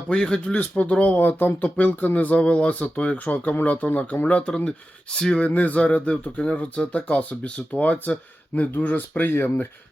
Поїхати в ліс по дрова, а там топилка не завелася, то якщо акумулятор на акумулятор не сіли, не зарядив, то, звісно, це така собі ситуація не дуже з.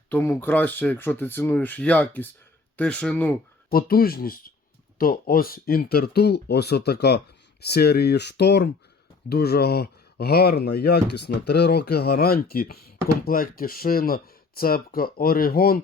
Тому краще, якщо ти цінуєш якість, тишину, потужність, то ось Intertool, ось отака серії Шторм. Дуже гарна, якісна, 3 роки гарантії, в комплекті шина, цепка Орігон.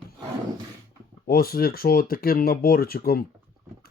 Ось якщо таким наборчиком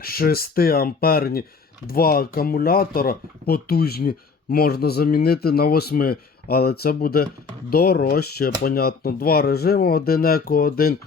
6 амперні два акумулятора потужні можна замінити на 8, але це буде дорожче, понятно. Два режими, один еко, один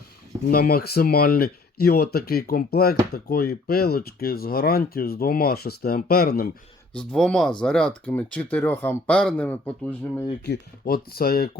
на максимальний. І отакий комплект такої пилочки з гарантією з двома 6 амперними, з двома зарядками 4 амперними потужними, які от цей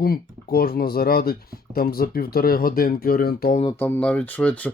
кожна зарядить там за півтори годинки орієнтовно, там навіть швидше.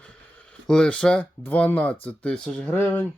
Лише 12 тисяч гривень.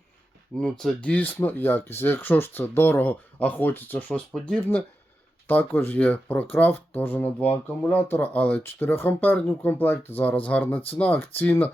Ну це дійсно якість. Якщо ж це дорого, а хочеться щось подібне, також є ProCraft, теж на два акумулятора, але 4 амперні в комплекті. Зараз гарна ціна, акційна.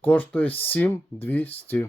Коштує 7200.